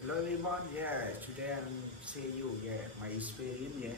Hello everyone, yeah, today I'm say you, yeah, my experience, yeah.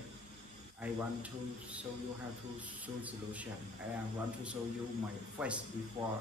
I want to show you how to show solution. I want to show you my face before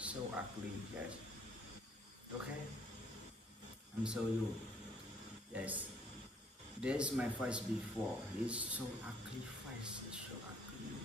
so ugly, yes. Okay, I'm show you, yes. This is my face before. It's so ugly face, it's so ugly.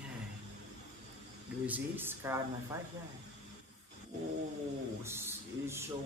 Yeah. Do you see scar my face? Yeah. Oh, it's so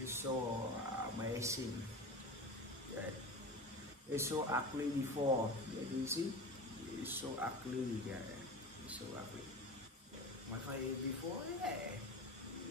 it's so amazing yeah. it's so ugly before yeah, you see it's so ugly yeah. It's so ugly my face before yeah.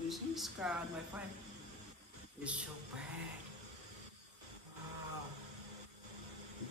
You see scar my face it's so bad. Wow.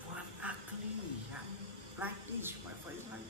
What ugly I'm like this my face like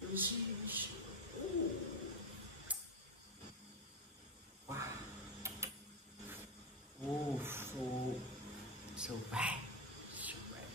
this. You see it's, oh wow Oh, so so bad, so bad.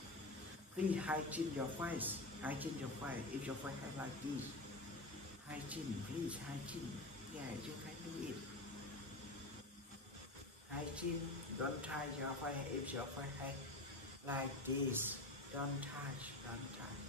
Please hygiene your face, hygiene your face. If your face has like this, hygiene, please hygiene. Yeah, you can do it. Hygiene, don't touch your face. If your face has like this, don't touch, don't touch.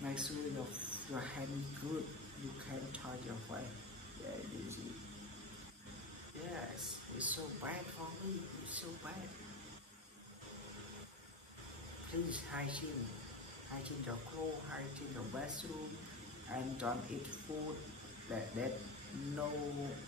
Make sure your your hand is good. You can touch your face. Yeah, this is. Yes, it's so bad for me. It's so bad. Please hygiene. Hygiene your clothes, hygiene your bathroom, and don't eat food that that no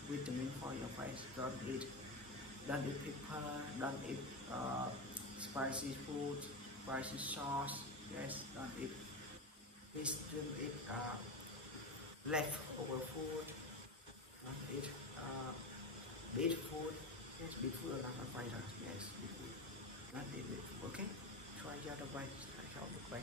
vitamin for your face. Don't eat. Don't eat pepper. Don't eat uh, spicy food, spicy sauce. Yes, don't eat. Please don't eat uh, leftover food. Don't eat. Uh, beet food yes food là các quay rồi yes beet food not beet food okay try